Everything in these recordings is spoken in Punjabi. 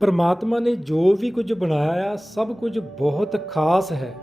ਪਰਮਾਤਮਾ ਨੇ ਜੋ ਵੀ ਕੁਝ ਬਣਾਇਆ ਆ, ਸਭ ਕੁਝ ਬਹੁਤ ਖਾਸ ਹੈ।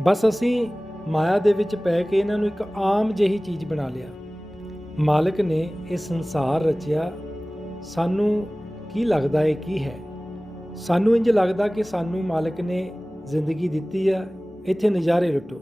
ਬਸ ਅਸੀਂ ਮਾਇਆ ਦੇ ਵਿੱਚ ਪੈ ਕੇ ਇਹਨਾਂ ਨੂੰ ਇੱਕ ਆਮ ਜਿਹੀ ਚੀਜ਼ ਬਣਾ ਲਿਆ। ਮਾਲਕ ਨੇ ਇਹ ਸੰਸਾਰ ਰਚਿਆ। ਸਾਨੂੰ ਕੀ ਲੱਗਦਾ ਹੈ ਕੀ ਹੈ? ਸਾਨੂੰ ਇੰਜ ਲੱਗਦਾ ਕਿ ਸਾਨੂੰ ਮਾਲਕ ਨੇ ਜ਼ਿੰਦਗੀ ਦਿੱਤੀ ਆ, ਇੱਥੇ ਨਜ਼ਾਰੇ ਲੁੱਟੋ।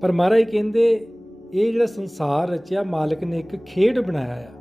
ਪਰ ਮਹਾਰਾਜ ਕਹਿੰਦੇ, ਇਹ ਜਿਹੜਾ ਸੰਸਾਰ ਰਚਿਆ, ਮਾਲਕ ਨੇ ਇੱਕ ਖੇਡ ਬਣਾਇਆ ਆ।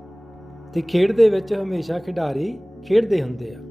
ਤੇ ਖੇਡ ਦੇ ਵਿੱਚ ਹਮੇਸ਼ਾ ਖਿਡਾਰੀ ਖੇਡਦੇ ਹੁੰਦੇ ਆ।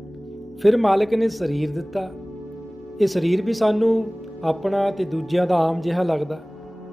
ਫਿਰ ਮਾਲਕ ਨੇ ਸਰੀਰ ਦਿੱਤਾ। ਇਹ ਸਰੀਰ ਵੀ ਸਾਨੂੰ ਆਪਣਾ ਤੇ ਦੂਜਿਆਂ ਦਾ ਆਮ ਜਿਹਾ ਲੱਗਦਾ।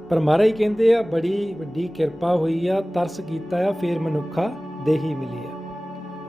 ਪਰ ਮਹਾਰਾਜ ਕਹਿੰਦੇ ਆ, ਬੜੀ ਵੱਡੀ ਕਿਰਪਾ ਹੋਈ ਆ, ਤਰਸ ਕੀਤਾ ਆ, ਫੇਰ ਮਨੁੱਖਾ ਦੇਹੀ ਮਿਲੀ ਆ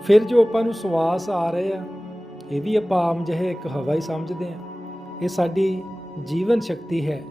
ਫਿਰ ਜੋ ਆਪਾਂ ਨੂੰ ਸਵਾਸ ਆ ਰਹੇ ਆ, ਇਹ ਵੀ ਆਪਾਂ ਆਮ ਜਿਹੇ ਇੱਕ ਹਵਾ ਹੀ ਸਮਝਦੇ ਆ। ਇਹ ਸਾਡੀ ਜੀਵਨ ਸ਼ਕਤੀ ਹੈ।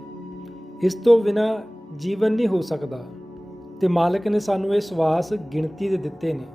ਇਸ ਤੋਂ ਬਿਨਾ ਜੀਵਨ ਨਹੀਂ ਹੋ ਸਕਦਾ। ਤੇ ਮਾਲਕ ਨੇ ਸਾਨੂੰ ਇਹ ਸਵਾਸ ਗਿਣਤੀ ਦੇ ਦਿੱਤੇ ਨੇ।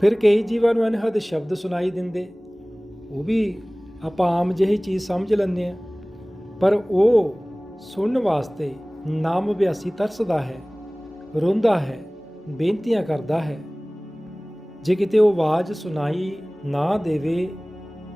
ਫਿਰ ਕਈ ਜੀਵਾਂ ਨੂੰ ਅਨਹਦ ਸ਼ਬਦ ਸੁਣਾਈ ਦਿੰਦੇ। ਉਹ ਵੀ ਆਪਾਂ ਆਮ ਜਿਹੀ ਚੀਜ਼ ਸਮਝ ਲੈਂਦੇ ਆ ਪਰ ਉਹ ਸੁਣਨ ਵਾਸਤੇ ਨਾਮ ਅਭਿਆਸੀ ਤਰਸਦਾ ਹੈ, ਰੋਂਦਾ ਹੈ, ਬੇਨਤੀਆਂ ਕਰਦਾ ਹੈ। ਜੇ ਕਿਤੇ ਉਹ ਆਵਾਜ਼ ਸੁਣਾਈ ਨਾ ਦੇਵੇ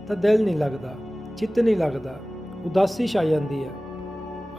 ਤਾਂ ਦਿਲ ਨਹੀਂ ਲੱਗਦਾ, ਚਿੱਤ ਨਹੀਂ ਲੱਗਦਾ, ਉਦਾਸੀ ਛਾ ਜਾਂਦੀ ਹੈ।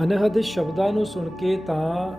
ਅਨਹਦ ਸ਼ਬਦਾਂ ਨੂੰ ਸੁਣ ਕੇ ਤਾਂ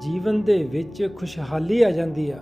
ਜੀਵਨ ਦੇ ਵਿੱਚ ਖੁਸ਼ਹਾਲੀ ਆ ਜਾਂਦੀ ਆ।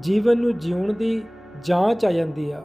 ਜੀਵਨ ਨੂੰ ਜਿਉਣ ਦੀ ਜਾਂਚ ਆ ਜਾਂਦੀ ਆ।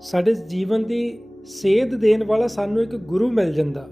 ਸਾਡੇ ਜੀਵਨ ਦੀ ਸੇਧ ਦੇਣ ਵਾਲਾ ਸਾਨੂੰ ਇੱਕ ਗੁਰੂ ਮਿਲ ਜਾਂਦਾ,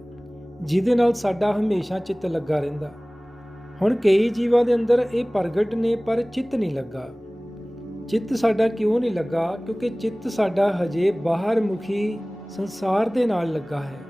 ਜਿਹਦੇ ਨਾਲ ਸਾਡਾ ਹਮੇਸ਼ਾ ਚਿੱਤ ਲੱਗਾ ਰਹਿੰਦਾ। ਹੁਣ ਕਈ ਜੀਵਾਂ ਦੇ ਅੰਦਰ ਇਹ ਪ੍ਰਗਟ ਨੇ, ਪਰ ਚਿੱਤ ਨਹੀਂ ਲੱਗਾ। ਚਿੱਤ ਸਾਡਾ ਕਿਉਂ ਨਹੀਂ ਲੱਗਾ? ਕਿਉਂਕਿ ਚਿੱਤ ਸਾਡਾ ਹਜੇ ਬਾਹਰ ਮੁਖੀ ਸੰਸਾਰ ਦੇ ਨਾਲ ਲੱਗਾ ਹੈ।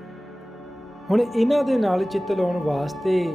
ਹੁਣ ਇਹਨਾਂ ਦੇ ਨਾਲ ਚਿੱਤ ਲਾਉਣ ਵਾਸਤੇ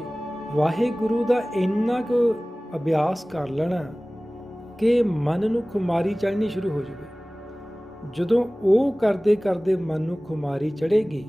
ਵਾਹਿਗੁਰੂ ਦਾ ਇੰਨਾ ਕੁ ਅਭਿਆਸ ਕਰ ਲੈਣਾ ਕਿ ਮਨ ਨੂੰ ਖੁਮਾਰੀ ਚੜ੍ਹਨੀ ਸ਼ੁਰੂ ਹੋ ਜਾਵੇ। ਜਦੋਂ ਉਹ ਕਰਦੇ ਕਰਦੇ ਮਨ ਨੂੰ ਖੁਮਾਰੀ ਚੜ੍ਹੇਗੀ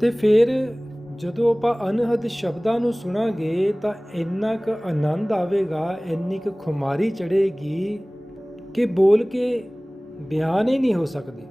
ਤੇ ਫਿਰ ਜਦੋਂ ਆਪਾਂ ਅਨਹਦ ਸ਼ਬਦਾਂ ਨੂੰ ਸੁਣਾਂਗੇ ਤਾਂ ਇੰਨਾ ਕੁ ਆਨੰਦ ਆਵੇਗਾ, ਇੰਨੀ ਕੁ ਖੁਮਾਰੀ ਚੜ੍ਹੇਗੀ ਕਿ ਬੋਲ ਕੇ ਬਿਆਨ ਹੀ ਨਹੀਂ ਹੋ ਸਕਦੀ।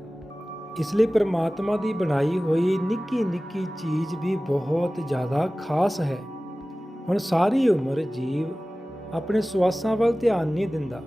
ਇਸ ਲਈ ਪ੍ਰਮਾਤਮਾ ਦੀ ਬਣਾਈ ਹੋਈ ਨਿੱਕੀ ਨਿੱਕੀ ਚੀਜ਼ ਵੀ ਬਹੁਤ ਜ਼ਿਆਦਾ ਖਾਸ ਹੈ। ਹੁਣ ਸਾਰੀ ਉਮਰ ਜੀਵ ਆਪਣੇ ਸਵਾਸਾਂ ਵੱਲ ਧਿਆਨ ਨਹੀਂ ਦਿੰਦਾ।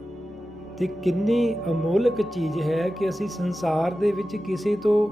ਤੇ ਕਿੰਨੀ ਅਮੋਲਕ ਚੀਜ਼ ਹੈ ਕਿ ਅਸੀਂ ਸੰਸਾਰ ਦੇ ਵਿੱਚ ਕਿਸੇ ਤੋਂ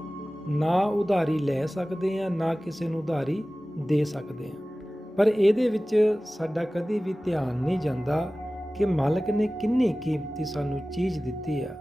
ਨਾ ਉਧਾਰੀ ਲੈ ਸਕਦੇ ਹਾਂ, ਨਾ ਕਿਸੇ ਨੂੰ ਉਧਾਰੀ ਦੇ ਸਕਦੇ ਹਾਂ। ਪਰ ਇਹਦੇ ਵਿੱਚ ਸਾਡਾ ਕਦੇ ਵੀ ਧਿਆਨ ਨਹੀਂ ਜਾਂਦਾ ਕਿ ਮਾਲਕ ਨੇ ਕਿੰਨੀ ਕੀਮਤੀ ਸਾਨੂੰ ਚੀਜ਼ ਦਿੱਤੀ ਆ।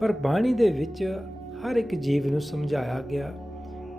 ਪਰ ਬਾਣੀ ਦੇ ਵਿੱਚ ਹਰ ਇੱਕ ਜੀਵ ਨੂੰ ਸਮਝਾਇਆ ਗਿਆ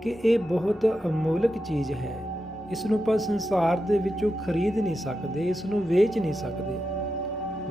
ਕਿ ਇਹ ਬਹੁਤ ਅਮੋਲਕ ਚੀਜ਼ ਹੈ। ਇਸ ਨੂੰ ਆਪਾਂ ਸੰਸਾਰ ਦੇ ਵਿੱਚੋਂ ਖਰੀਦ ਨਹੀਂ ਸਕਦੇ, ਇਸ ਨੂੰ ਵੇਚ ਨਹੀਂ ਸਕਦੇ।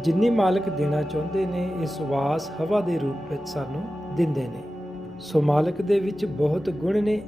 ਜਿੰਨੀ ਮਾਲਕ ਦੇਣਾ ਚਾਹੁੰਦੇ ਨੇ ਇਹ ਸੁਵਾਸ ਹਵਾ ਦੇ ਰੂਪ ਵਿੱਚ ਸਾਨੂੰ ਦਿੰਦੇ ਨੇ। ਸੋ ਮਾਲਕ ਦੇ ਵਿੱਚ ਬਹੁਤ ਗੁਣ ਨੇ।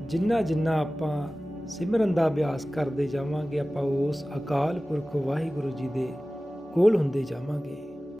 ਜਿੰਨਾ ਜਿੰਨਾ ਆਪਾਂ ਸਿਮਰਨ ਦਾ ਅਭਿਆਸ ਕਰਦੇ ਜਾਵਾਂਗੇ, ਆਪਾਂ ਉਸ ਅਕਾਲ ਪੁਰਖ ਵਾਹਿਗੁਰੂ ਜੀ ਦੇ ਕੋਲ ਹੁੰਦੇ ਜਾਵਾਂਗੇ।